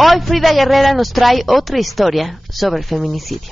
Hoy Frida Guerrera nos trae otra historia sobre el feminicidio.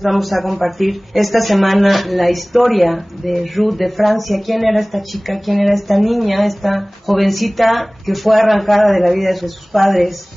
Vamos a compartir esta semana la historia de Ruth de Francia. ¿Quién era esta chica? ¿Quién era esta niña? Esta jovencita que fue arrancada de la vida de sus padres.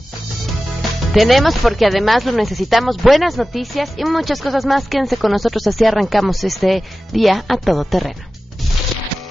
Tenemos porque además lo necesitamos buenas noticias y muchas cosas más. Quédense con nosotros así arrancamos este día a todo terreno.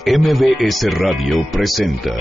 MBS Radio presenta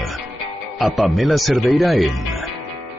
a Pamela Cerdeira en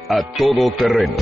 A Todo Terreno,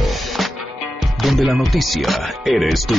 donde la noticia eres tú.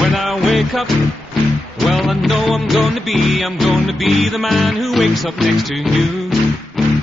When I wake up, well, I know I'm going to be, I'm going to be the man who wakes up next to you.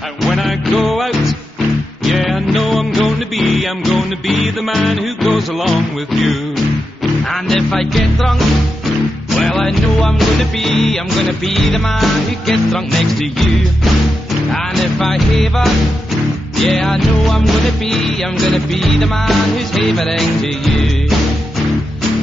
And when I go out, yeah, I know I'm going to be, I'm going to be the man who goes along with you. And if I get drunk, well, I know I'm going to be, I'm going to be the man who gets drunk next to you. And if I haver, yeah, I know I'm to be, I'm to be the man who's havering to you.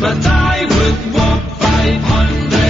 But I would walk 500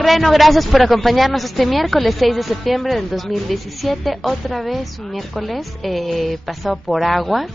Terreno, gracias por acompañarnos este miércoles 6 de septiembre del 2017. Otra vez un miércoles eh, pasado por agua.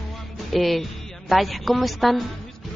Eh, vaya, ¿cómo están?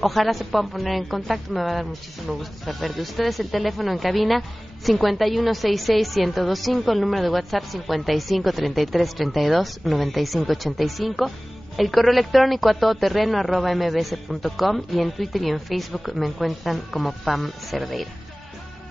Ojalá se puedan poner en contacto, me va a dar muchísimo gusto saber de ustedes. El teléfono en cabina 5166-1025, el número de WhatsApp 553332-9585. El correo electrónico a todoterreno arroba mbs.com y en Twitter y en Facebook me encuentran como Pam Cerdeira.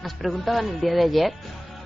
Nos preguntaban el día de ayer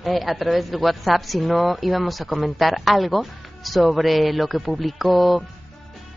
eh, a través del WhatsApp si no íbamos a comentar algo sobre lo que publicó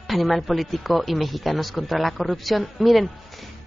Animal Político y Mexicanos contra la Corrupción. Miren,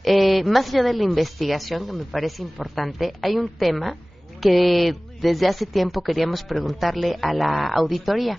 eh, más allá de la investigación, que me parece importante, hay un tema que desde hace tiempo queríamos preguntarle a la auditoría.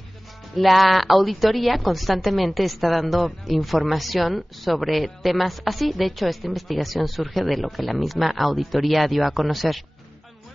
La auditoría constantemente está dando información sobre temas así. De hecho, esta investigación surge de lo que la misma auditoría dio a conocer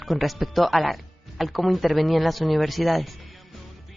con respecto a la, al cómo intervenían las universidades.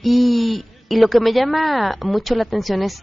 Y, y lo que me llama mucho la atención es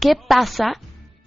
qué pasa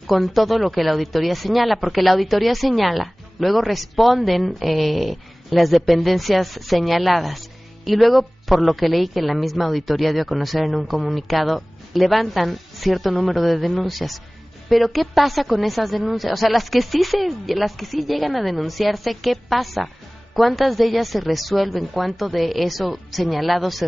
con todo lo que la auditoría señala, porque la auditoría señala, luego responden eh, las dependencias señaladas y luego, por lo que leí que la misma auditoría dio a conocer en un comunicado, levantan cierto número de denuncias. Pero ¿qué pasa con esas denuncias? O sea, las que sí se las que sí llegan a denunciarse, ¿qué pasa? ¿Cuántas de ellas se resuelven? ¿Cuánto de eso señalado se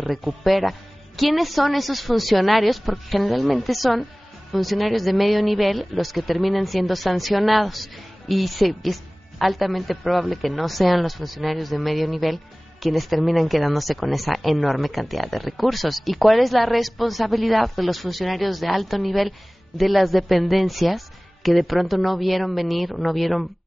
recupera? ¿Quiénes son esos funcionarios? Porque generalmente son funcionarios de medio nivel los que terminan siendo sancionados y se, es altamente probable que no sean los funcionarios de medio nivel quienes terminan quedándose con esa enorme cantidad de recursos. ¿Y cuál es la responsabilidad de los funcionarios de alto nivel de las dependencias que de pronto no vieron venir, no vieron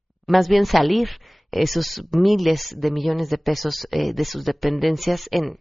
más bien salir esos miles de millones de pesos eh, de sus dependencias en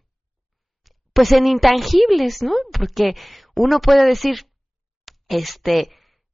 pues en intangibles, ¿no? Porque uno puede decir, este,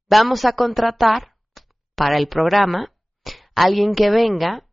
vamos a contratar para el programa alguien que venga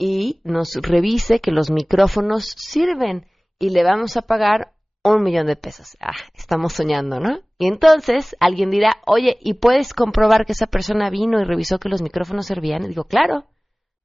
y nos revise que los micrófonos sirven y le vamos a pagar un millón de pesos. Ah, estamos soñando, ¿no? Y entonces alguien dirá, oye, ¿y puedes comprobar que esa persona vino y revisó que los micrófonos servían? Y digo, claro,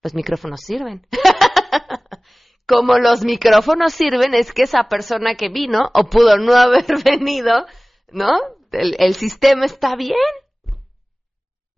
los micrófonos sirven. Como los micrófonos sirven, es que esa persona que vino o pudo no haber venido, ¿no? El, sistema está bien.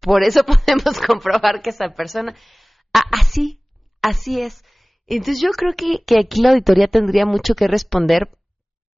Por eso podemos comprobar que esa persona... Ah, así, Así es. Entonces yo creo que, que aquí la auditoría tendría mucho que responder,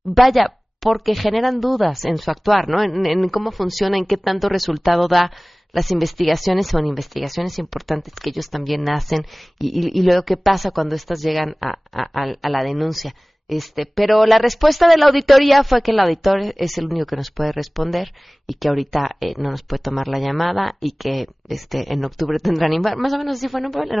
vaya, porque generan dudas en su actuar, ¿no? En, cómo funciona, en qué tanto resultado da las investigaciones, son investigaciones importantes que ellos también hacen, y, luego qué pasa cuando estas llegan a, a la denuncia. Este, pero la respuesta de la auditoría fue que el auditor es el único que nos puede responder y que ahorita eh, no nos puede tomar la llamada y que este, en octubre tendrán, más o menos así fue, ¿no? en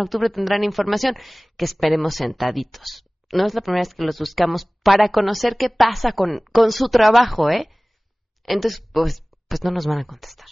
octubre tendrán información que esperemos sentaditos. No es la primera vez que los buscamos para conocer qué pasa con, con su trabajo, ¿eh? Entonces, pues, pues no nos van a contestar.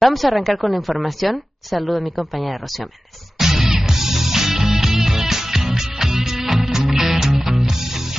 Vamos a arrancar con la información. Saludo a mi compañera Rocío Méndez.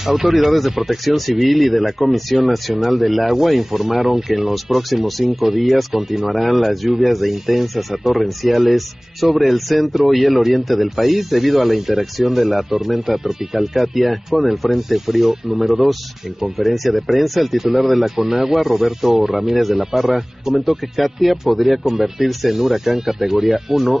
Autoridades de Protección Civil y de la Comisión Nacional del Agua informaron que en los próximos cinco días continuarán las lluvias de intensas a torrenciales sobre el centro y el oriente del país debido a la interacción de la tormenta tropical Katia con el Frente Frío número 2. En conferencia de prensa, el titular de la Conagua, Roberto Ramírez de la Parra, comentó que Katia podría convertirse en huracán categoría 1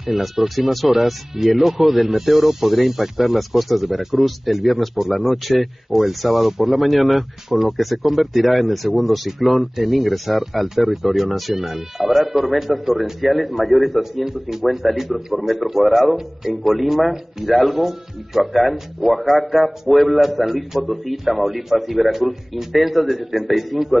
en las próximas horas y el ojo del meteoro podría impactar las costas de Veracruz el viernes por la noche el sábado por la mañana, con lo que se convertirá en el segundo ciclón en ingresar al territorio nacional. Habrá tormentas torrenciales mayores a 150 litros por metro cuadrado en Colima, Hidalgo, Michoacán, Oaxaca, Puebla, San Luis Potosí, Tamaulipas y Veracruz, intensas de 75 a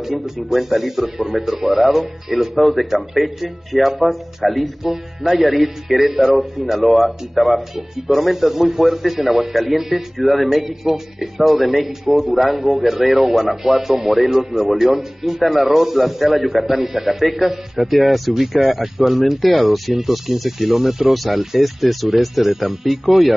150 litros por metro cuadrado en los estados de Campeche, Chiapas, Jalisco, Nayarit, Querétaro, Sinaloa y Tabasco, y tormentas muy fuertes en Aguascalientes, Ciudad de México, Estado de México, México, Durango, Guerrero, Guanajuato, Morelos, Nuevo León, Quintana Roo, Tlaxcala, Yucatán y Zacatecas. Katia se ubica actualmente a 215 kilómetros al este-sureste de Tampico y a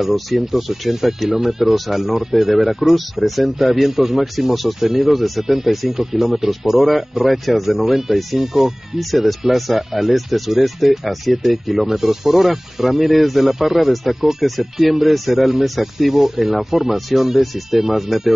280 kilómetros al norte de Veracruz. Presenta vientos máximos sostenidos de 75 kilómetros por hora, rachas de 95 y se desplaza al este-sureste a 7 kilómetros por hora. Ramírez de la Parra destacó que septiembre será el mes activo en la formación de sistemas meteorológicos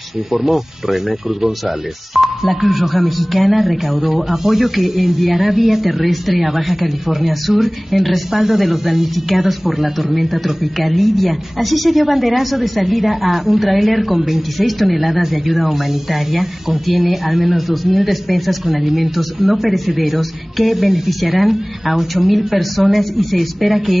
informó René Cruz González. La Cruz Roja Mexicana recaudó apoyo que enviará vía terrestre a Baja California Sur en respaldo de los damnificados por la tormenta tropical Lidia. Así se dio banderazo de salida a un tráiler con 26 toneladas de ayuda humanitaria. Contiene al menos 2.000 despensas con alimentos no perecederos que beneficiarán a 8.000 personas y se espera que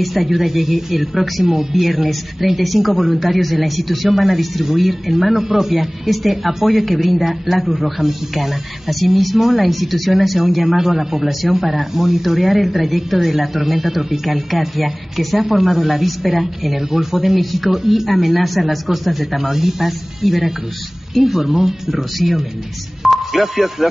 esta ayuda llegue el próximo viernes. 35 voluntarios de la institución van a distribuir en mano propia este apoyo que brinda la Cruz Roja Mexicana. Asimismo, la institución hace un llamado a la población para monitorear el trayecto de la tormenta tropical Katia, que se ha formado la víspera en el Golfo de México y amenaza las costas de Tamaulipas y Veracruz. Informó Rocío Méndez. Gracias. La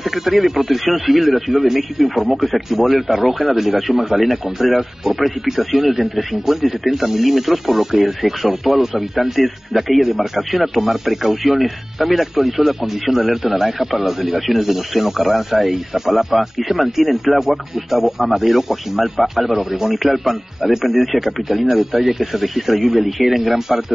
Secretaría de Protección Civil de la Ciudad de México informó que se activó alerta roja en la delegación Magdalena Contreras por precipitaciones de entre 50 y 70 milímetros, por lo que se exhortó a los habitantes de aquella demarcación a tomar precauciones. También actualizó la condición de alerta naranja para las delegaciones de Venustiano Carranza e Iztapalapa y se mantiene en Tláhuac, Gustavo Amadero, Coajimalpa, Álvaro Obregón y Tlalpan. La dependencia capitalina detalla que se registra lluvia ligera en gran parte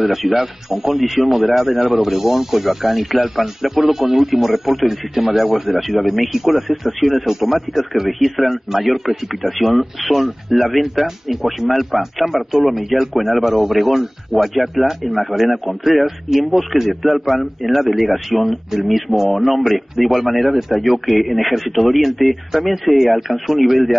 de la ciudad, con condición moderada en Álvaro Obregón, Coyoacán y Tlalpan. De acuerdo con el último reporte del sistema de aguas de la Ciudad de México, las estaciones automáticas que registran mayor precipitación son La Venta en Coajimalpa, San Bartolo Ameyalco en Álvaro Obregón, Guayatla en Magdalena Contreras y en Bosques de Tlalpan en la delegación del mismo nombre. De igual manera detalló que en Ejército de Oriente también se alcanzó un nivel de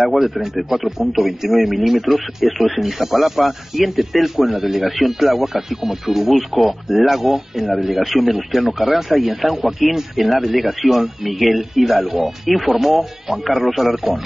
agua de 34.29 milímetros, esto es en Iztapalapa, y en Tetelco en la delegación Tláhuac, así como Churubusco Lago en la delegación Venustiano Carranza y en San Joaquín en la delegación Miguel Hidalgo, informó Juan Carlos Alarcón.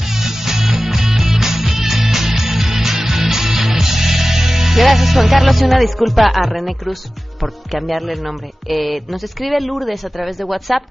Gracias Juan Carlos y una disculpa a René Cruz por cambiarle el nombre. Eh, nos escribe Lourdes a través de WhatsApp.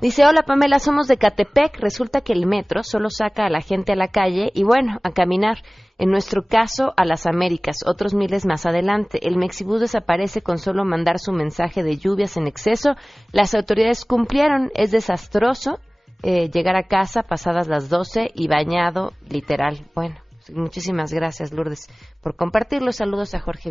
Dice, hola Pamela, somos de Catepec. Resulta que el metro solo saca a la gente a la calle y bueno, a caminar. En nuestro caso, a las Américas, otros miles más adelante. El Mexibus desaparece con solo mandar su mensaje de lluvias en exceso. Las autoridades cumplieron. Es desastroso eh, llegar a casa pasadas las 12 y bañado, literal. Bueno, muchísimas gracias, Lourdes, por compartirlo. Saludos a Jorge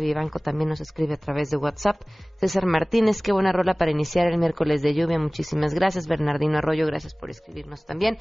Vivanco, también nos escribe a través de WhatsApp. César Martínez, qué buena rola para iniciar el miércoles de lluvia. Muchísimas gracias. Bernardino Arroyo, gracias por escribirnos también.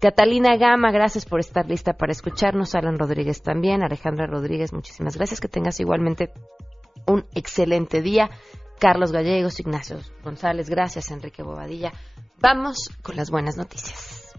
Catalina Gama, gracias por estar lista para escucharnos. Alan Rodríguez también. Alejandra Rodríguez, muchísimas gracias. Que tengas igualmente un excelente día. Carlos Gallegos, Ignacio González, gracias. Enrique Bobadilla. Vamos con las buenas noticias.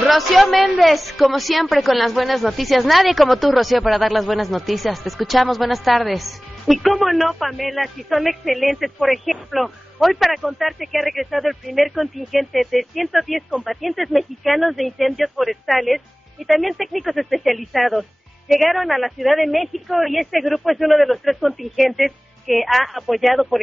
Rocío Méndez, como siempre, con las buenas noticias. Nadie como tú, Rocío, para dar las buenas noticias. Te escuchamos. Buenas tardes. Y cómo no, Pamela, si son excelentes. Por ejemplo, hoy para contarte que ha regresado el primer contingente de 110 combatientes mexicanos de incendios forestales y también técnicos especializados llegaron a la Ciudad de México y este grupo es uno de los tres contingentes que ha apoyado, por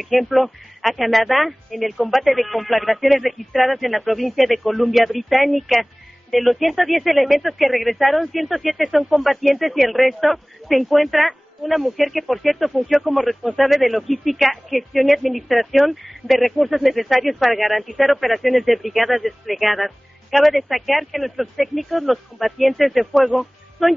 ejemplo, a Canadá en el combate de conflagraciones registradas en la provincia de Columbia Británica. De los 110 elementos que regresaron, 107 son combatientes y el resto se encuentra una mujer que, por cierto, fungió como responsable de logística, gestión y administración de recursos necesarios para garantizar operaciones de brigadas desplegadas. Cabe destacar que nuestros técnicos, los combatientes de fuego, son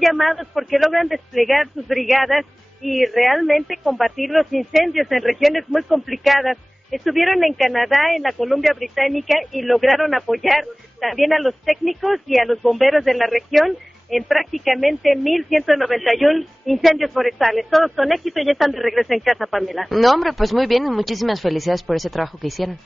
llamados porque logran desplegar sus brigadas y realmente combatir los incendios en regiones muy complicadas. Estuvieron en Canadá, en la Columbia Británica y lograron apoyar también a los técnicos y a los bomberos de la región en prácticamente 1.191 incendios forestales. Todos con éxito y ya están de regreso en casa, Pamela. No, hombre, pues muy bien y muchísimas felicidades por ese trabajo que hicieron.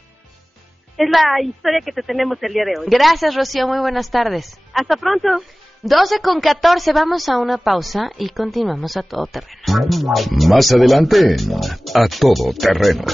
Es la historia que te tenemos el día de hoy. Gracias, Rocío. Muy buenas tardes. Hasta pronto. 12 con 14, vamos a una pausa y continuamos a todo terreno. Más adelante, a todo terreno.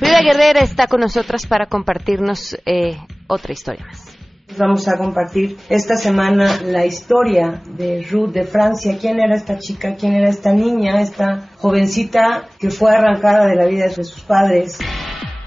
Frida Guerrera está con nosotras para compartirnos eh, otra historia más. Vamos a compartir esta semana la historia de Ruth de Francia. ¿Quién era esta chica? ¿Quién era esta niña? Esta jovencita que fue arrancada de la vida de sus padres.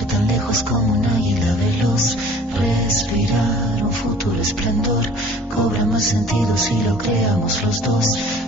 despegar tan lejos como un águila veloz, respirar un futuro esplendor, cobra más sentido si lo creamos los dos,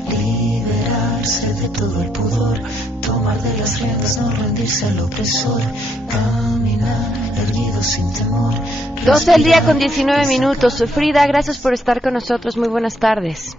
liberarse de todo el pudor, tomar de las riendas, no rendirse al opresor, caminar erguido sin temor. 12 del día con 19 minutos. Frida, gracias por estar con nosotros. Muy buenas tardes.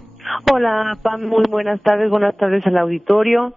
Hola, Pam, muy buenas tardes. Buenas tardes al auditorio.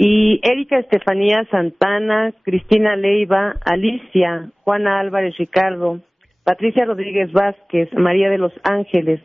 Y Erika Estefanía Santana, Cristina Leiva, Alicia, Juana Álvarez Ricardo, Patricia Rodríguez Vázquez, María de los Ángeles,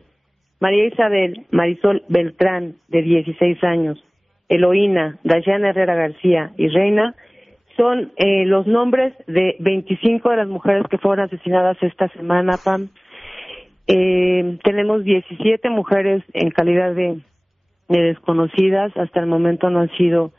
María Isabel Marisol Beltrán, de 16 años, Eloína, Dayana Herrera García y Reina, son eh, los nombres de 25 de las mujeres que fueron asesinadas esta semana, Pam. Eh, tenemos 17 mujeres en calidad de desconocidas, hasta el momento no han sido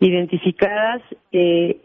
identificadas eh,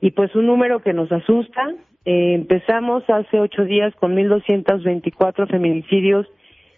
y pues un número que nos asusta. Eh, empezamos hace ocho días con 1.224 feminicidios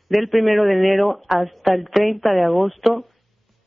del primero de enero hasta el 30 de agosto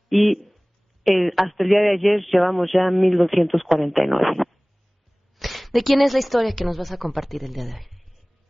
y eh, hasta el día de ayer llevamos ya 1.249. ¿De quién es la historia que nos vas a compartir el día de hoy?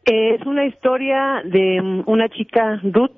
es una historia de mm, una chica, Ruth,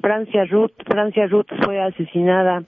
Francia Ruth. Francia Ruth fue asesinada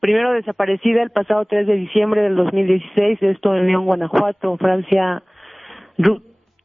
primero desaparecida el pasado 3 de diciembre del 2016, esto en León, Guanajuato. Francia Ruth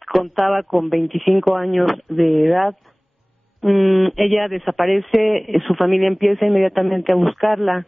contaba con 25 años de edad. Mm, ella desaparece, su familia empieza inmediatamente a buscarla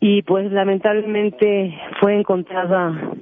y pues lamentablemente fue encontrada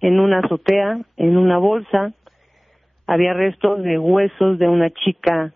en una azotea, en una bolsa. Había restos de huesos de una chica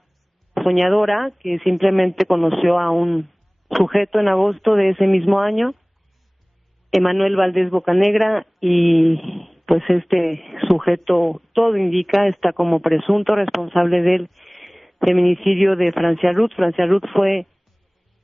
soñadora que simplemente conoció a un sujeto en agosto de ese mismo año, Emanuel Valdés Bocanegra, y pues este sujeto, todo indica, está como presunto responsable del feminicidio de Francia Ruth. Francia Ruth fue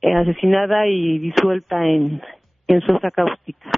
eh, asesinada y disuelta en, en sosa cáustica.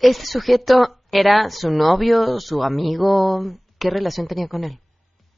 ¿Este sujeto era su novio, su amigo? ¿Qué relación tenía con él?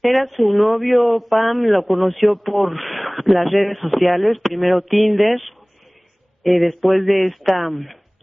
Era su novio, Pam, lo conoció por las redes sociales, primero Tinder, eh, después de esta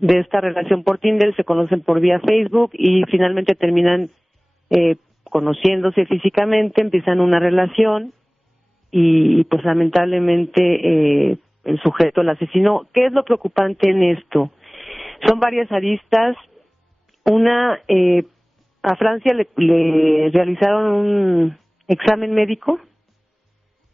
de esta relación por Tinder se conocen por vía Facebook y finalmente terminan eh, conociéndose físicamente, empiezan una relación y, pues lamentablemente eh, el sujeto la asesinó. ¿Qué es lo preocupante en esto? Son varias aristas. Una, eh, a Francia le, le realizaron un examen médico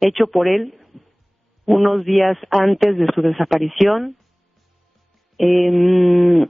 hecho por él unos días antes de su desaparición. Em,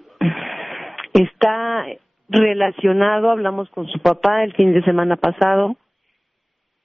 está relacionado, hablamos con su papá el fin de semana pasado,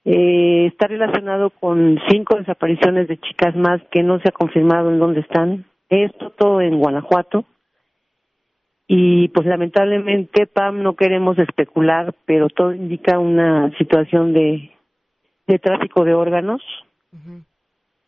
Eh, está relacionado con cinco desapariciones de chicas más que no se ha confirmado en dónde están. Esto todo en Guanajuato. Y pues lamentablemente, Pam, no queremos especular, pero todo indica una situación de, de tráfico de órganos,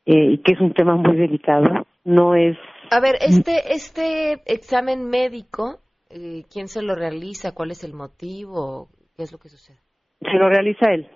eh, y que es un tema muy delicado. No es. A ver, este, este examen médico, eh, ¿quién se lo realiza? ¿Cuál es el motivo? ¿Qué es lo que sucede? Se lo realiza él.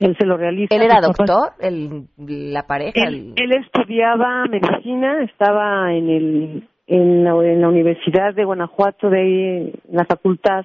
Él se lo realiza. ¿Él era doctor? ¿El, ¿La pareja? Él, él estudiaba medicina, estaba en el en la, en la Universidad de Guanajuato, de ahí, en la facultad,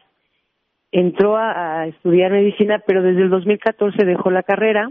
entró a, estudiar medicina, pero desde el 2014 dejó la carrera.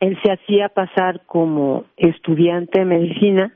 Él se hacía pasar como estudiante de medicina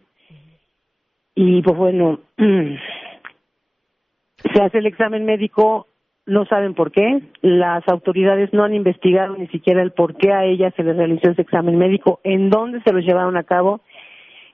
y pues bueno, se hace el examen médico, no saben por qué, las autoridades no han investigado ni siquiera el por qué a ella se le realizó ese examen médico, en dónde se lo llevaron a cabo.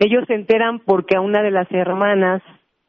Ellos se enteran porque a una de las hermanas,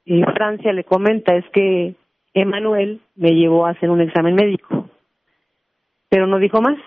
eh, Francia, le comenta, es que Emanuel me llevó a hacer un examen médico, pero no dijo más.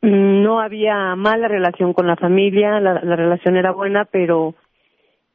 No había mala relación con la familia, la, la relación era buena, pero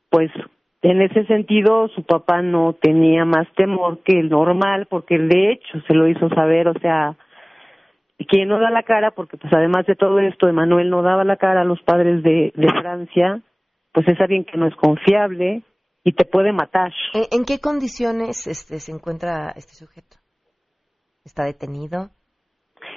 pues en ese sentido su papá no tenía más temor que el normal porque de hecho se lo hizo saber, o sea, quien no da la cara, porque pues además de todo esto, Emanuel no daba la cara a los padres de, de Francia, pues es alguien que no es confiable y te puede matar. ¿En, qué condiciones este, se encuentra este sujeto? ¿Está detenido?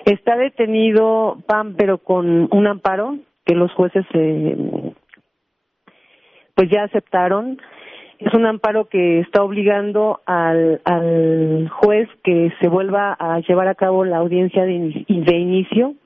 Está detenido, Pam, pero con un amparo que los jueces eh, pues ya aceptaron. Es un amparo que está obligando al, al juez que se vuelva a llevar a cabo la audiencia de inicio.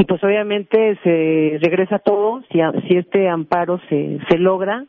Y pues obviamente se regresa todo si, si este amparo se, se logra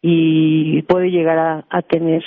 y puede llegar a, a tener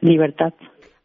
libertad.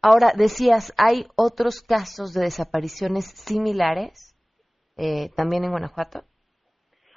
Ahora, decías, ¿hay otros casos de desapariciones similares eh, también en Guanajuato?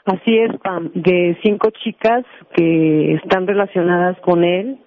Así es, Pam, de cinco chicas que están relacionadas con él.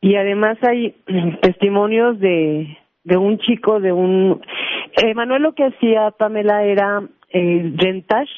Y además hay testimonios de, de un chico, de un... Eh, Manuel lo que hacía, Pamela, era eh, rentage,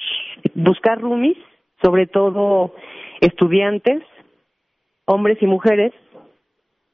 buscar roomies, sobre todo estudiantes, hombres y mujeres,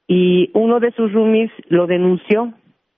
y uno de sus roomies lo denunció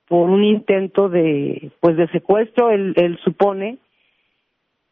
por un intento de, pues, de secuestro, él, él supone,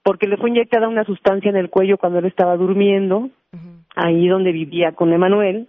porque le fue inyectada una sustancia en el cuello cuando él estaba durmiendo, ahí donde vivía con Emanuel,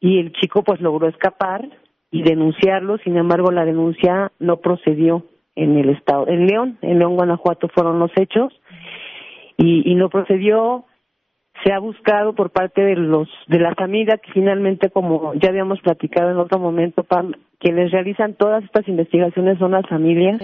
y el chico pues logró escapar y denunciarlo, sin embargo la denuncia no procedió en el estado, en León, en León, Guanajuato fueron los hechos, y, y no procedió, se ha buscado por parte de los de la familia que finalmente como ya habíamos platicado en otro momento Pam, quienes realizan todas estas investigaciones son las familias.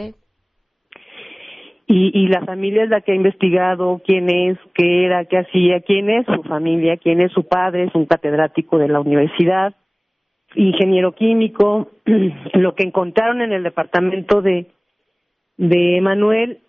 Y, y la familia es la que ha investigado quién es, qué era, qué hacía, quién es su familia, quién es su padre, es un catedrático de la universidad, ingeniero químico. Lo que encontraron en el departamento de, de Manuel,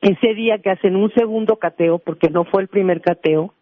ese día que hacen un segundo cateo, porque no fue el primer cateo,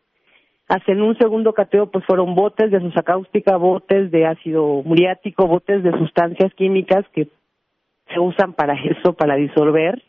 hacen un segundo cateo, pues fueron botes de susa cáustica, botes de ácido muriático, botes de sustancias químicas que se usan para eso, para disolver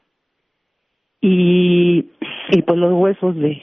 y, y pues los huesos de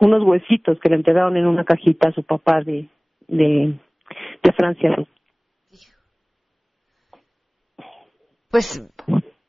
unos huesitos que le entregaron en una cajita a su papá de de, de Francia. Pues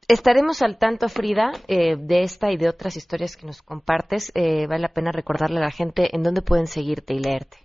estaremos al tanto, Frida, eh, de esta y de otras historias que nos compartes. Eh, vale la pena recordarle a la gente en dónde pueden seguirte y leerte.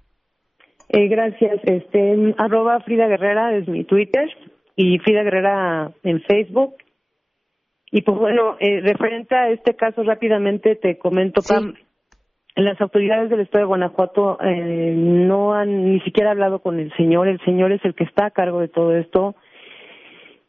Eh, gracias. Este arroba Frida Guerrera es mi Twitter y Frida Guerrera en Facebook. Y pues bueno, eh, referente a este caso rápidamente te comento, Pam, las autoridades del estado de Guanajuato eh, no han ni siquiera hablado con el señor, el señor es el que está a cargo de todo esto.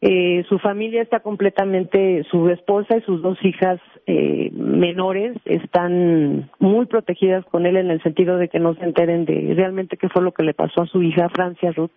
Eh, su familia está completamente, su esposa y sus dos hijas eh, menores están muy protegidas con él en el sentido de que no se enteren de realmente qué fue lo que le pasó a su hija Francia Ruth.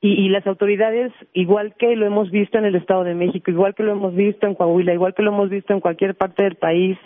Y, y las autoridades, igual que lo hemos visto en el Estado de México, igual que lo hemos visto en Coahuila, igual que lo hemos visto en cualquier parte del país,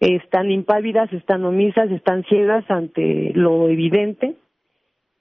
están impávidas, están omisas, están ciegas ante lo evidente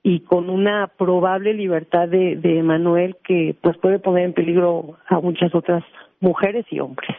y con una probable libertad de, Manuel que pues puede poner en peligro a muchas otras mujeres y hombres.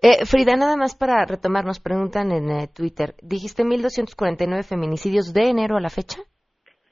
Eh, Frida, nada más para retomar, nos preguntan en eh, Twitter, dijiste 1.249 feminicidios de enero a la fecha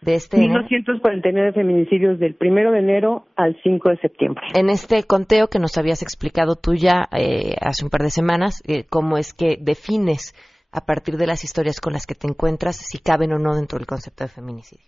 de este enero. 1949 feminicidios del primero de enero al 5 de septiembre. En este conteo que nos habías explicado tú ya eh, hace un par de semanas, eh, cómo es que defines a partir de las historias con las que te encuentras si caben o no dentro del concepto de feminicidio.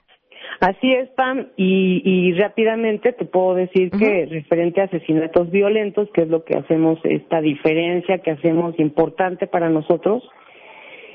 Así es, Pam, y, y rápidamente te puedo decir que referente a asesinatos violentos, que es lo que hacemos, esta diferencia que hacemos importante para nosotros,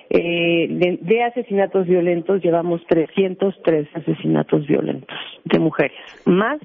eh, de, de asesinatos violentos llevamos 303 asesinatos violentos de mujeres, más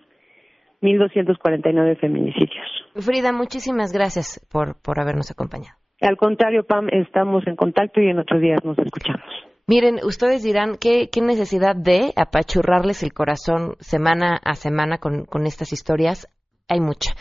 1.249 feminicidios. Frida, muchísimas gracias por, por habernos acompañado. Al contrario, Pam, estamos en contacto y en otros días nos escuchamos. Miren, ustedes dirán, ¿qué, qué necesidad de apachurrarles el corazón semana a semana con, con estas historias? Hay mucha.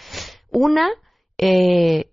Una, eh,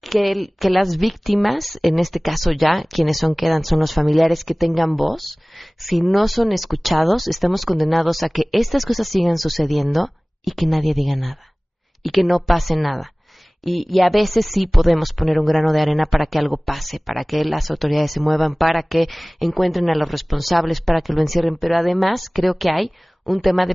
que, que las víctimas, en este caso ya, quienes son quedan son los familiares que tengan voz. Si no son escuchados, estamos condenados a que estas cosas sigan sucediendo y que nadie diga nada. Y que no pase nada. Y, y, a veces sí podemos poner un grano de arena para que algo pase, para que las autoridades se muevan, para que encuentren a los responsables, para que lo encierren. Pero además creo que hay un tema de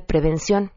prevención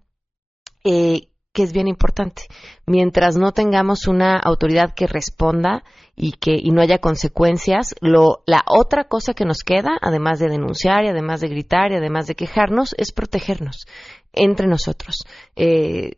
eh, que es bien importante. Mientras no tengamos una autoridad que responda y que y no haya consecuencias, lo, la otra cosa que nos queda, además de denunciar y además de gritar y además de quejarnos, es protegernos entre nosotros. Eh,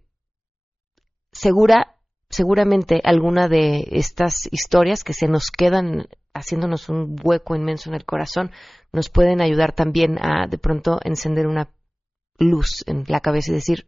segura seguramente alguna de estas historias que se nos quedan haciéndonos un hueco inmenso en el corazón nos pueden ayudar también a de pronto encender una luz en la cabeza y decir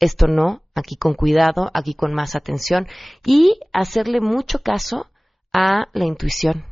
esto no, aquí con cuidado, aquí con más atención y hacerle mucho caso a la intuición.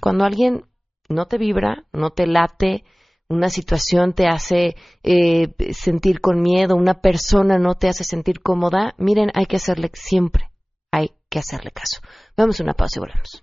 Cuando alguien no te vibra, no te late, una situación te hace eh, sentir con miedo, una persona no te hace sentir cómoda, miren, hay que hacerle siempre, hay que hacerle caso. Vamos a una pausa y volvemos.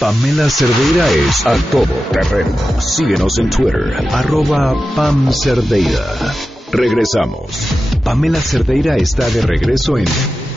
Pamela Cerdeira es a todo terreno. Síguenos en Twitter, arroba Pam Cerdeira. Regresamos. Pamela Cerdeira está de regreso en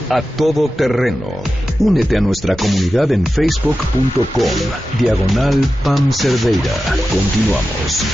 A Todo Terreno. Únete a nuestra comunidad en facebook.com, diagonal Pam Cerdeira. Continuamos.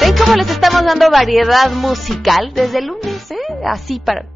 ¿Ven cómo les estamos dando variedad musical desde el lunes? ¿eh? Así para,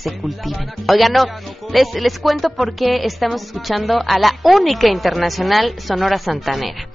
se cultiven. Oigan, no, les, les cuento por qué estamos escuchando a la única internacional Sonora Santanera.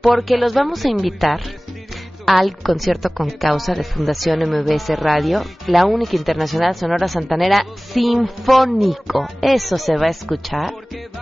Porque los vamos a invitar al concierto con causa de Fundación MBS Radio, la única internacional Sonora Santanera sinfónico. Eso se va a escuchar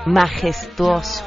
majestuoso.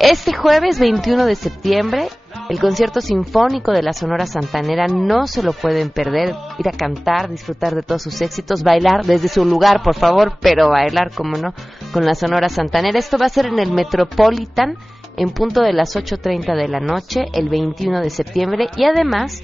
Este jueves 21 de septiembre, el concierto sinfónico de la Sonora Santanera no se lo pueden perder. Ir a cantar, disfrutar de todos sus éxitos, bailar desde su lugar, por favor, pero bailar, como no, con la Sonora Santanera. Esto va a ser en el Metropolitan en punto de las 8.30 de la noche, el 21 de septiembre, y además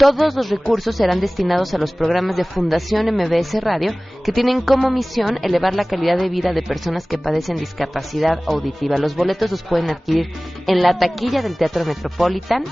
todos los recursos serán destinados a los programas de Fundación MBS Radio, que tienen como misión elevar la calidad de vida de personas que padecen discapacidad auditiva. Los boletos los pueden adquirir en la taquilla del Teatro Metropolitan,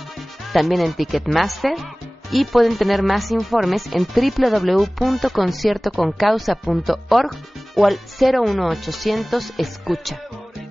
también en Ticketmaster, y pueden tener más informes en www.conciertoconcausa.org o al 01800 escucha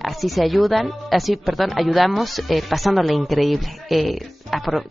así se ayudan, así, perdón, ayudamos eh, pasándole increíble. Eh,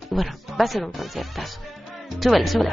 bueno, va a ser un conciertazo. Súbele, súbele.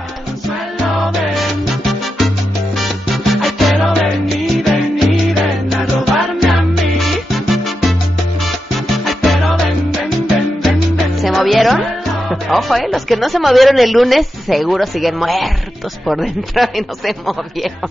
¿Se movieron? Ojo, eh, los que no se movieron el lunes seguro siguen muertos por dentro y no se movieron.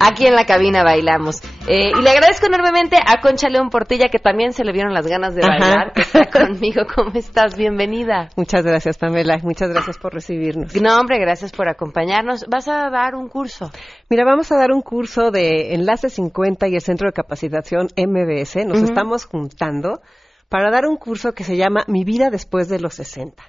Aquí en la cabina bailamos. Eh, y le agradezco enormemente a Concha León Portilla que también se le vieron las ganas de bailar, que está conmigo. ¿Cómo estás? Bienvenida. Muchas gracias, Pamela. Muchas gracias por recibirnos. No, hombre, gracias por acompañarnos. ¿Vas a dar un curso? Mira, vamos a dar un curso de Enlace 50 y el Centro de Capacitación MBS. Nos estamos juntando para dar un curso que se llama Mi vida después de los 60.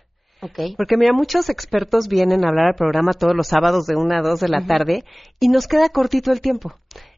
Ok. Porque mira, muchos expertos vienen a hablar al programa todos los sábados de una a dos de la tarde y nos queda cortito el tiempo.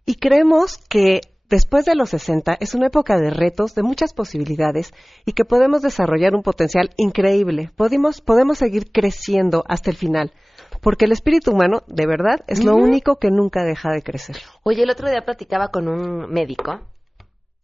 Y creemos que después de los 60 es una época de retos, de muchas posibilidades y que podemos desarrollar un potencial increíble. Podemos, podemos seguir creciendo hasta el final. Porque el espíritu humano, de verdad, es lo Ujú. único que nunca deja de crecer. Oye, el otro día platicaba con un médico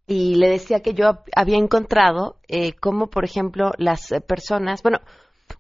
y le decía que yo hab- había encontrado eh, cómo, por ejemplo, las personas, bueno,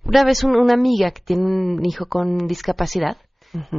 una vez un- una amiga que tiene un hijo con discapacidad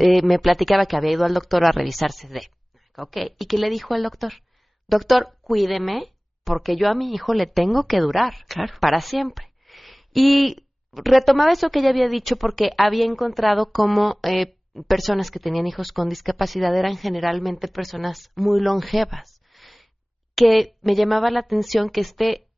eh, me platicaba que había ido al doctor a revisarse de, ok, y que le dijo al doctor, doctor, cuídeme porque yo a mi hijo le tengo que durar para siempre. Y retomaba eso que ella había dicho porque había encontrado cómo eh, personas que tenían hijos con discapacidad eran generalmente personas muy longevas, que me llamaba la atención que este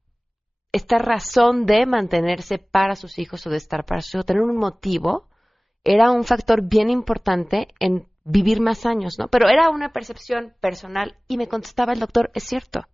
esta razón de mantenerse para sus hijos o de estar para sus hijos, tener un motivo, era un factor bien importante en vivir más años, ¿no? Pero era una percepción personal y me contestaba el doctor, es cierto.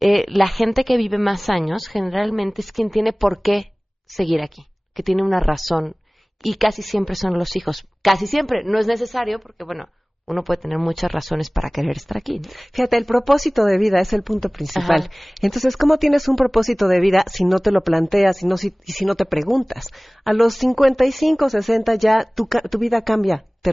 Eh, la gente que vive más años generalmente es quien tiene por qué seguir aquí, que tiene una razón y casi siempre son los hijos. Casi siempre, no es necesario porque, bueno, uno puede tener muchas razones para querer estar aquí. ¿no? Fíjate, el propósito de vida es el punto principal. Ajá. Entonces, ¿cómo tienes un propósito de vida si no te lo planteas si no, si, y si no te preguntas? A los 55, 60 ya tu, tu vida cambia, te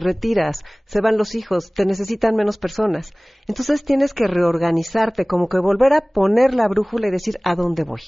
retiras, se van los hijos, te necesitan menos personas. Entonces tienes que reorganizarte, como que volver a poner la brújula y decir a dónde voy.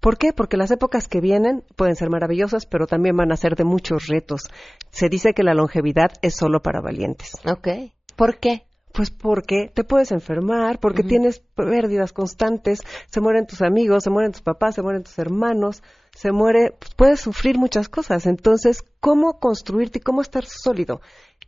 ¿Por qué? Porque las épocas que vienen pueden ser maravillosas, pero también van a ser de muchos retos. Se dice que la longevidad es solo para valientes. Ok. ¿Por qué? Pues porque te puedes enfermar, porque tienes pérdidas constantes, se mueren tus amigos, se mueren tus papás, se mueren tus hermanos, se muere, pues, puedes sufrir muchas cosas. Entonces, ¿cómo construirte y cómo estar sólido?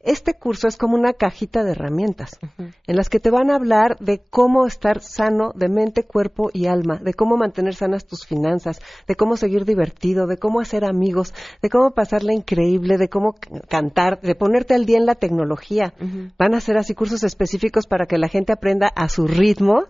Este curso es como una cajita de herramientas en las que te van a hablar de cómo estar sano de mente, cuerpo y alma, de cómo mantener sanas tus finanzas, de cómo seguir divertido, de cómo hacer amigos, de cómo pasarla increíble, de cómo cantar, de ponerte al día en la tecnología. Van a ser así cursos específicos para que la gente aprenda a su ritmo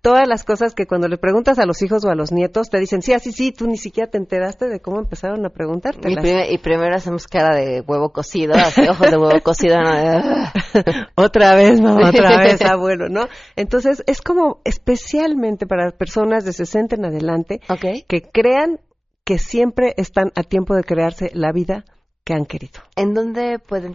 todas las cosas que cuando le preguntas a los hijos o a los nietos te dicen, sí, así sí, tú ni siquiera te enteraste de cómo empezaron a Y, prime- y primero hacemos cara de huevo cocido, así, ojos de huevo cocido. otra vez, mamá, otra vez, abuelo, ¿no? Entonces, es como especialmente para personas de 60 en adelante que crean que siempre están a tiempo de crearse la vida que han querido. ¿En dónde pueden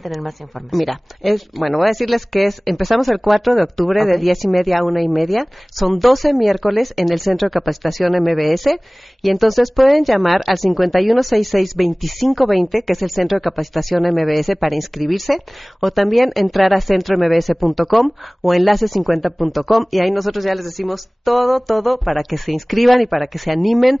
tener más información? Mira, es, bueno, voy a decirles que es, empezamos el 4 de octubre de 10 y media a una y media. Son 12 miércoles en el Centro de Capacitación MBS. Y entonces pueden llamar al 5166-2520, que es el Centro de Capacitación MBS, para inscribirse. O también entrar a centrombs.com o enlace50.com. Y ahí nosotros ya les decimos todo, todo para que se inscriban y para que se animen.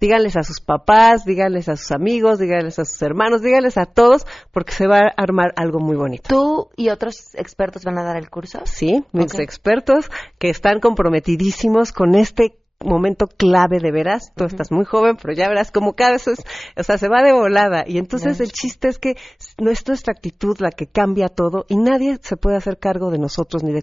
Díganles a sus papás, díganles a sus amigos, díganles a sus hermanos, díganles a todos, porque se va a armar algo muy bonito. ¿Tú y otros expertos van a dar el curso? Sí, mis expertos que están comprometidísimos con este momento clave de veras. Tú estás muy joven, pero ya verás como cada vez es, o sea, se va de volada. Y entonces el chiste es que no es nuestra actitud la que cambia todo y nadie se puede hacer cargo de nosotros ni de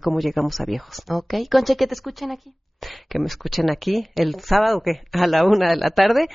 cómo llegamos a viejos. Ok. Concha, que te escuchen aquí. Que me escuchen aquí el sábado, que a la una de la tarde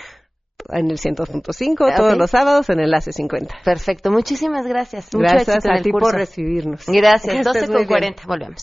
en el 100.5, Ok. todos los sábados en Enlace 50. Perfecto. Muchísimas gracias. Mucho Gracias a el ti curso. por recibirnos. Gracias. Que estés 12 muy con bien. 40. Volvemos.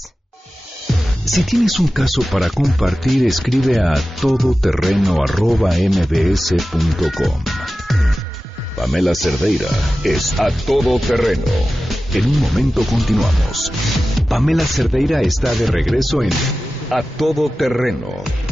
Si tienes un caso para compartir, escribe a todoterreno.mbs.com. Pamela Cerdeira es a todo terreno. En un momento continuamos. Pamela Cerdeira está de regreso en A Todo Terreno.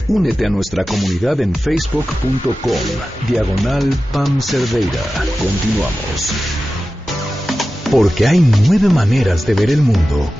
Únete a nuestra comunidad en facebook.com. Diagonal Pam Cerdeira. Continuamos. Porque hay nueve maneras de ver el mundo.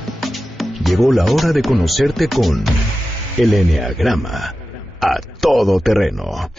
Llegó la hora de conocerte con el Enneagrama. A todo terreno.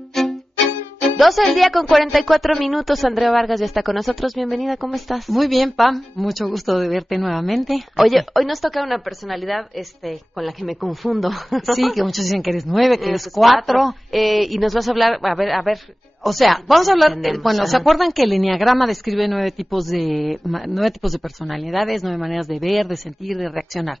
12 del día con 44 minutos. Andrea Vargas ya está con nosotros. Bienvenida, ¿cómo estás? Muy bien, Pam. Mucho gusto de verte nuevamente. Oye, hoy nos toca una personalidad este, con la que me confundo. Sí, que muchos dicen que eres nueve, que eres cuatro. Eh, y nos vas a hablar, a ver, a ver. O sea, vamos a hablar, Entendemos, bueno, ¿se acuerdan que el enneagrama describe nueve tipos de nueve tipos de personalidades, nueve maneras de ver, de sentir, de reaccionar?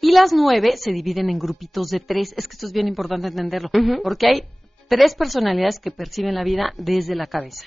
Y las nueve se dividen en grupitos de tres. Es que esto es bien importante entenderlo, porque hay tres personalidades que perciben la vida desde la cabeza.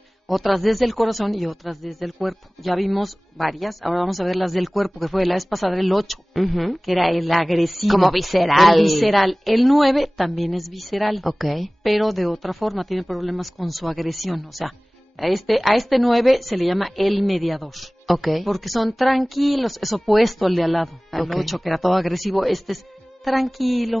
otras desde el corazón y otras desde el cuerpo. Ya vimos varias, ahora vamos a ver las del cuerpo, que fue la vez pasada el 8, Ujú. que era el agresivo. Como visceral. El visceral. El 9 también es visceral, Ok. pero de otra forma, tiene problemas con su agresión. O sea, a este, a este 9 se le llama el mediador. Ok. Porque son tranquilos, es opuesto al de al lado, al Ok. 8 que era todo agresivo, este es tranquilo,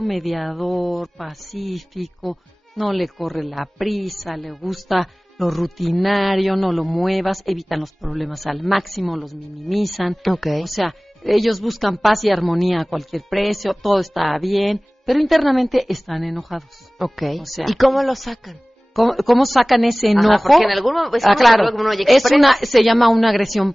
mediador, pacífico, no le corre la prisa, le gusta lo rutinario, no lo muevas, evitan los problemas al máximo, los minimizan. Ok. O sea, ellos buscan paz y armonía a cualquier precio, todo está bien, pero internamente están enojados. Ok. O sea, ¿Y cómo lo sacan? ¿Cómo, cómo sacan ese Ajá, enojo? porque en algún momento- es ah, claro, como es una, se llama una agresión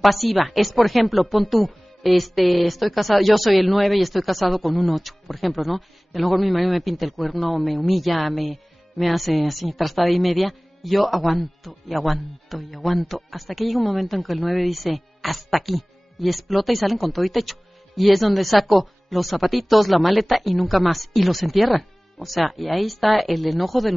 pasiva. Es, por ejemplo, pon tú, este, estoy casado, yo soy el 9 y estoy casado con un 8, por ejemplo, ¿no? A lo mejor mi marido me pinta el cuerno, me humilla, me, me hace así trastada y media. y Yo aguanto y aguanto y aguanto hasta que llega un momento en que el 9 dice, hasta aquí, y explota y salen con todo y techo. Y es donde saco los zapatitos, la maleta y nunca más, y los entierran. O sea, y ahí está el enojo del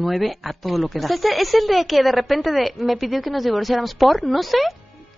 9 a todo lo que O da. sea, ¿es, es el de que de repente de, me pidió que nos divorciáramos por, no sé,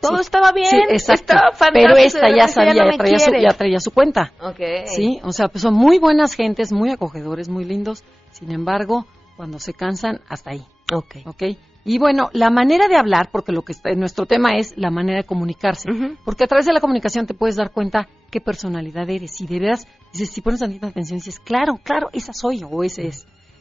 todo Sí. estaba bien, Sí, exacto. estaba fantástico, Pero esta ya sabía, no ya, traía su, ya traía su cuenta. Ok. Sí, o sea, pues son muy buenas gentes, muy acogedores, muy lindos. Sin embargo, cuando se cansan, hasta ahí. Ok. ¿Ok? Y bueno, la manera de hablar, porque lo que está, nuestro tema es la manera de comunicarse. Porque a través de la comunicación te puedes dar cuenta qué personalidad eres. Y de veras, dices, si pones tantita atención, dices, claro, claro, esa soy yo, o ese es.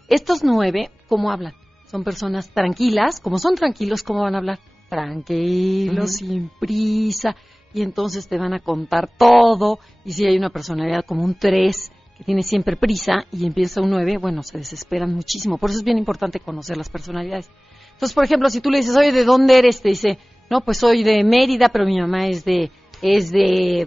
Estos nueve, ¿cómo hablan? Son personas tranquilas. Como son tranquilos, ¿cómo van a hablar? Tranquilos, sin prisa. Y entonces te van a contar todo. Y si hay una personalidad como un tres, que tiene siempre prisa, y empieza un nueve, bueno, se desesperan muchísimo. Por eso es bien importante conocer las personalidades. Entonces, por ejemplo, si tú le dices, oye, ¿de dónde eres? Te dice, no, pues soy de Mérida, pero mi mamá es de es de,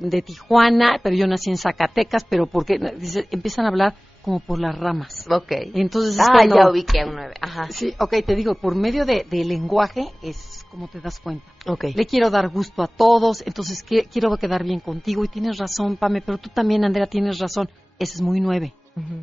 de Tijuana, pero yo nací en Zacatecas, pero porque dice, empiezan a hablar como por las ramas. Ok. Entonces es ah, cuando- ya ubiqué a un 9. Ajá. Sí, ok, te digo, por medio de, lenguaje es como te das cuenta. Ok. Le quiero dar gusto a todos, entonces que- quiero quedar bien contigo y tienes razón, Pame, pero tú también, Andrea, tienes razón. Ese es muy nueve,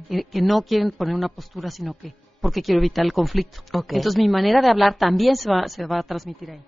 que, que no quieren poner una postura, sino que porque quiero evitar el conflicto. Ok. Entonces mi manera de hablar también se va, se va a transmitir ahí.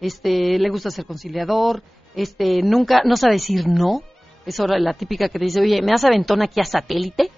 Este, le gusta ser conciliador, este, nunca, no sabe decir no. Es ahora la típica que te dice, oye, ¿me das aventón aquí a satélite?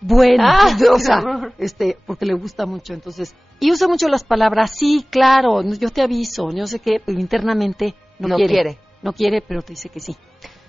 Bueno, Ah, o qué sea, este, porque le gusta mucho, entonces, y usa mucho las palabras, sí, claro, yo te aviso, yo sé qué, pero internamente no, No quiere, quiere. no quiere, pero te dice que sí.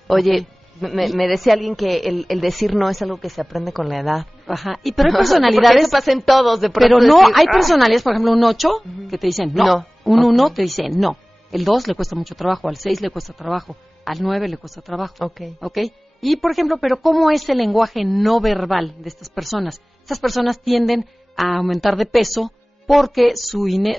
Oye, me, me decía alguien que el, el decir no es algo que se aprende con la edad. Ajá, y pero hay personalidades, eso pasa en todos, de pronto pero no, decir, hay "Ah". personalidades, por ejemplo, un 8 que te dicen no, No. un Ok. 1 te dice no, el 2 le cuesta mucho trabajo, al 6 le cuesta trabajo, al 9 le cuesta trabajo. Ok. ¿ok? Y, por ejemplo, pero ¿cómo es el lenguaje no verbal de estas personas? Estas personas tienden a aumentar de peso porque su, ine-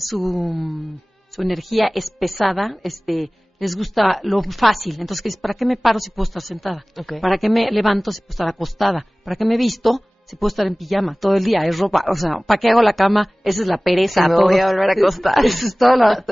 su, su energía es pesada, este, les gusta lo fácil. Entonces. ¿para qué me paro si puedo estar sentada? Ok. ¿Para qué me levanto si puedo estar acostada? ¿Para qué me visto si puedo estar en pijama todo el día? Es ropa, o sea, ¿para qué hago la cama? Esa es la pereza. Sí, me todo. voy a volver a acostar. Eso es toda la-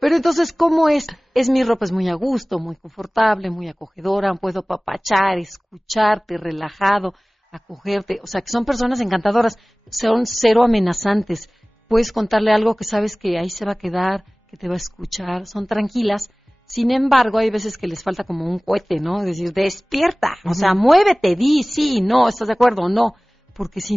Pero entonces, ¿cómo es? Es mi ropa, es muy a gusto, muy confortable, muy acogedora, puedo papachar, escucharte, relajado, acogerte. O sea, que son personas encantadoras, son cero amenazantes. Puedes contarle algo que sabes que ahí se va a quedar, que te va a escuchar, son tranquilas. Sin embargo, hay veces que les falta como un cohete, ¿no? Es decir, despierta, o sea, muévete, di sí, no, ¿estás de acuerdo? No, porque si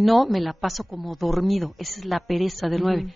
no, me la paso como dormido. Esa es la pereza del nueve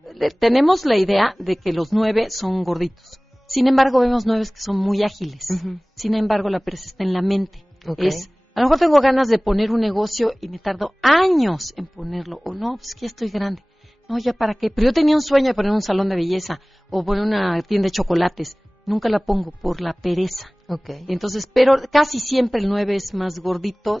le- tenemos la idea de que los nueve son gorditos. Sin embargo, vemos nueve que son muy ágiles. Sin embargo, la pereza está en la mente. Es, a lo mejor tengo ganas de poner un negocio y me tardo años en ponerlo. O no, pues que ya estoy grande. No, ya para qué. Pero yo tenía un sueño de poner un salón de belleza o poner una tienda de chocolates. Nunca la pongo por la pereza. Ok. Entonces, pero casi siempre el 9 es más gordito,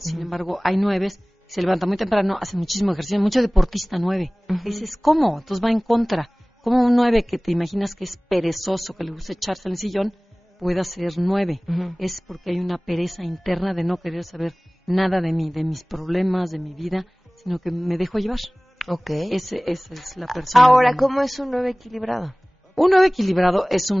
sin embargo, hay 9 que se levanta muy temprano, hace muchísimo ejercicio, mucho deportista 9. Dices, ¿cómo? Entonces va en contra. ¿Cómo un 9 que te imaginas que es perezoso, que le gusta echarse en el sillón, pueda ser 9? Es porque hay una pereza interna de no querer saber nada de mí, de mis problemas, de mi vida, sino que me dejo llevar. Ok. Ese, esa es la persona. Ahora, ¿cómo es un 9 equilibrado? Un 9 equilibrado es un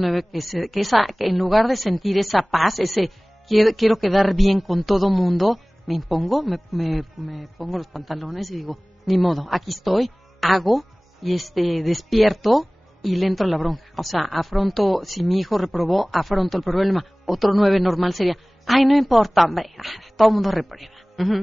9 que, se, que, esa, que en lugar de sentir esa paz, ese quiero, quiero quedar bien con todo mundo, me impongo, me, me- me pongo los pantalones y digo, ni modo, aquí estoy, hago y este despierto y le entro a la bronca. O sea, afronto, si mi hijo reprobó, afronto el problema. Otro nueve normal sería, ay, no importa, hombre, ah, todo el mundo reprueba.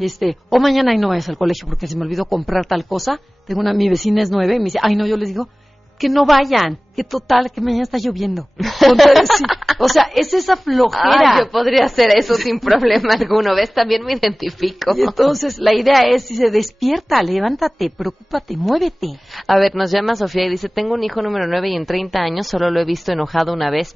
este, o mañana no vayas al colegio porque se me olvidó comprar tal cosa. Tengo una, mi vecina es nueve y me dice, ay, no, yo les digo, que no vayan, que total, que mañana está lloviendo. Entonces, sí, o sea, es esa flojera. Yo podría hacer eso sin problema alguno, ¿ves? También me identifico. Y entonces, la idea es, dice, despierta, levántate, preocúpate, muévete. A ver, nos llama Sofía y dice, tengo un hijo número 9 y en 30 años solo lo he visto enojado una vez,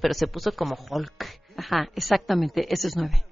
pero se puso como Hulk. Ajá, exactamente, ese es nueve.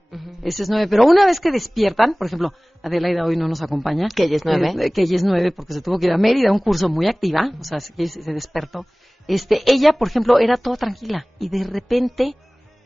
Ese es nueve. Pero una vez que despiertan, por ejemplo, Adelaida hoy no nos acompaña. Que ella es nueve. Eh, que ella es nueve porque se tuvo que ir a Mérida, un curso muy activa, o sea, se, se despertó. Este, ella, por ejemplo, era toda tranquila y de repente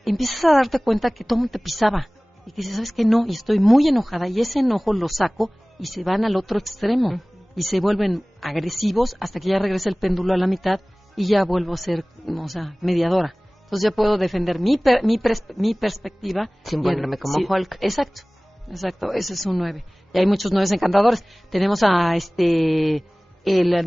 empiezas a darte cuenta que todo te pisaba y que dices, ¿sabes qué? No, y estoy muy enojada y ese enojo lo saco y se van al otro extremo y se vuelven agresivos hasta que ya regresa el péndulo a la mitad y ya vuelvo a ser, o sea, mediadora. Entonces ya puedo defender mi, per- mi, mi perspectiva. Sin volverme como sí, Hulk. Exacto, exacto, ese es un 9. Y hay muchos 9 encantadores. Tenemos a este, el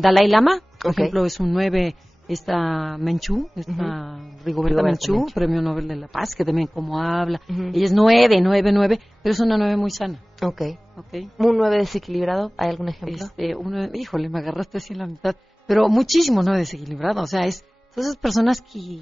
Dalai Lama, por Ok. ejemplo, es un 9, esta Menchú, esta Rigoberta Rigoberta Menchú, Menchú. premio Nobel de la Paz, que también como habla. Ujú. Ella es 9, 9, 9, pero es una 9 muy sana. Ok. Ok. ¿Un 9 desequilibrado? ¿Hay algún ejemplo? Este, uno, híjole, me agarraste así en la mitad. Pero muchísimo no desequilibrado. O sea, es son esas personas que,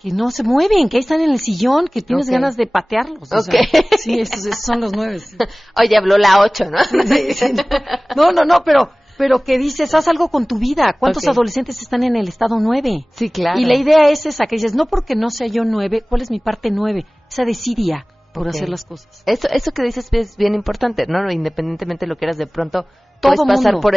que no se mueven, que ahí están en el sillón, que tienes ganas de patearlos. o Ok. sea, sí, esos, son los nueve. sí. Oye, habló la 8, ¿no? Sí, sí, no, no, no, pero, pero que dices, haz algo con tu vida. ¿Cuántos adolescentes están en el estado nueve? Sí, claro. Y la idea es esa, que dices, no porque no sea yo nueve, ¿cuál es mi parte nueve? Esa desidia por hacer las cosas. Eso, eso que dices es bien importante, ¿no? Independientemente de lo que eras de pronto, Todo puedes pasar mundo. por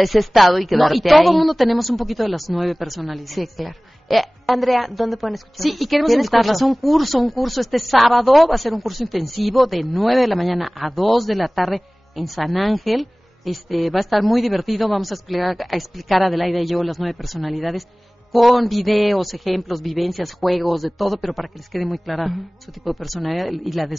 ese estado y No, quedarte y todo ahí. el mundo tenemos un poquito de las nueve personalidades. Sí, claro. Eh, Andrea, ¿dónde pueden escuchar? Sí, y queremos ¿Tienes invitarlas curso? a un curso, un curso este sábado, va a ser un curso intensivo de 9 de la mañana a 2 de la tarde en San Ángel. Este, va a estar muy divertido, vamos a explicar, a explicar Adelaida y yo las nueve personalidades con videos, ejemplos, vivencias, juegos, de todo, pero para que les quede muy clara su tipo de personalidad y la de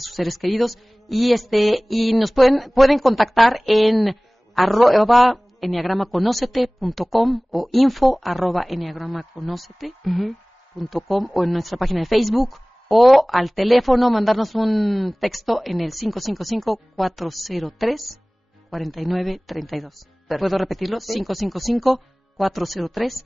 sus seres queridos. Y este, y nos pueden, pueden contactar en arroba enneagramaconócete.com o info arroba enneagramaconócete.com o en nuestra página de Facebook o al teléfono mandarnos un texto en el 555-403-4932. ¿Puedo repetirlo? 555-403-4932.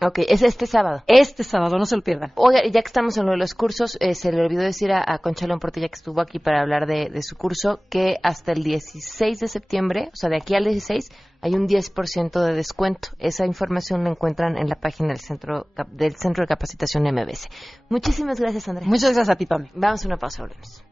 Ok, es este sábado. Este sábado, no se lo pierdan. Oiga, ya que estamos en lo de los cursos, eh, se le olvidó decir a, a Concha León Portilla que estuvo aquí para hablar de, de su curso que hasta el 16 de septiembre, o sea, de aquí al 16, hay un 10% de descuento. Esa información la encuentran en la página del Centro, del Centro de Capacitación MBS. Muchísimas gracias, Andrea. Muchas gracias a ti, Pame. Vamos a una pausa, volvemos.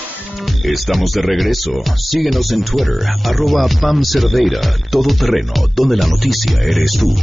Estamos de regreso. Síguenos en Twitter, arroba Pam Cerdeira, Todo Terreno, donde la noticia eres tú.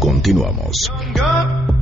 Continuamos.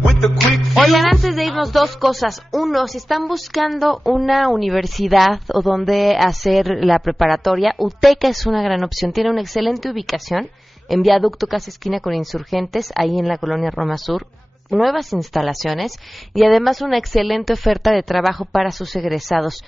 Oigan, antes de irnos, dos cosas. Uno, si están buscando una universidad o donde hacer la preparatoria, UTECA es una gran opción. Tiene una excelente ubicación en Viaducto Casa Esquina con Insurgentes, ahí en la colonia Roma Sur. Nuevas instalaciones y además una excelente oferta de trabajo para sus egresados.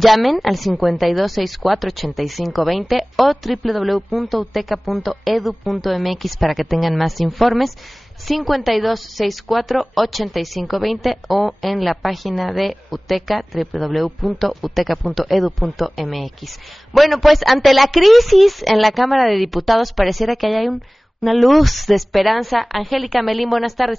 Llamen al 5264-8520 o www.uteca.edu.mx para que tengan más informes. 5264-8520 o en la página de UTECA, www.uteca.edu.mx. Bueno, pues ante la crisis en la Cámara de Diputados pareciera que hay un- una luz de esperanza. Angélica Melín, buenas tardes,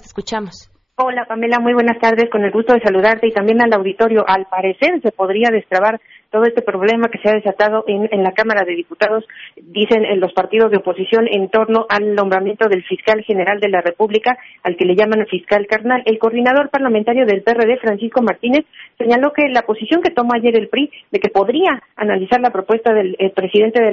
te escuchamos. Hola Pamela, muy buenas tardes, con el gusto de saludarte y también al auditorio. Al parecer se podría destrabar todo este problema que se ha desatado en, en la Cámara de Diputados, dicen en los partidos de oposición, en torno al nombramiento del fiscal general de la República, al que le llaman fiscal carnal. El coordinador parlamentario del PRD, Francisco Martínez, señaló que la posición que tomó ayer el PRI de que podría analizar la propuesta del eh, presidente de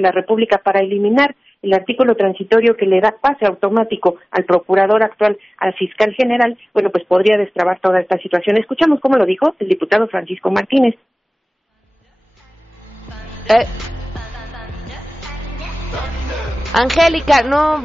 la República para eliminar el artículo transitorio que le da pase automático al procurador actual, al fiscal general, bueno, pues podría destrabar toda esta situación. Escuchamos cómo lo dijo el diputado Francisco Martínez. Eh, Angélica, no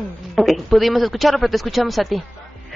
pudimos escucharlo, pero te escuchamos a ti.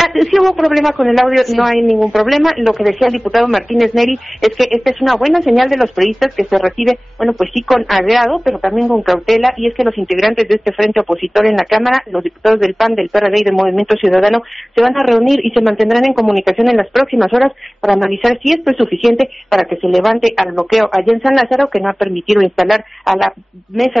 Ah, sí hubo problema con el audio, no hay ningún problema. Lo que decía el diputado Martínez Neri es que esta es una buena señal de los periodistas que se recibe, bueno, pues sí con agrado, pero también con cautela, y es que los integrantes de este frente opositor en la Cámara, los diputados del PAN, del PRD y del Movimiento Ciudadano, se van a reunir y se mantendrán en comunicación en las próximas horas para analizar si esto es suficiente para que se levante al bloqueo allá en San Lázaro, que no ha permitido instalar a la mesa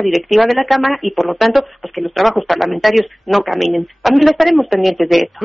directiva de la Cámara y, por lo tanto, pues que los trabajos parlamentarios no caminen. También estaremos pendientes de esto.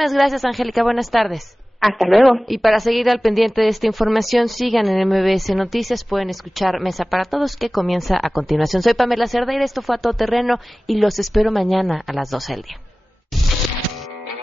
Muchísimas gracias, Angélica. Buenas tardes. Hasta luego. Y para seguir al pendiente de esta información, sigan en MBS Noticias. Pueden escuchar Mesa para Todos, que comienza a continuación. Soy Pamela Cerdeira, esto fue a todo terreno y los espero mañana a las 12 del día.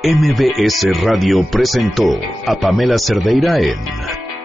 MBS Radio presentó a Pamela Cerdeira en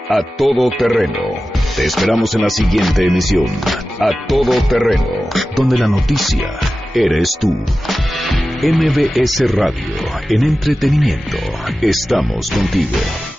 A Todo Terreno. Te esperamos en la siguiente emisión, A Todo Terreno, donde la noticia eres tú. MBS Radio, en entretenimiento, estamos contigo.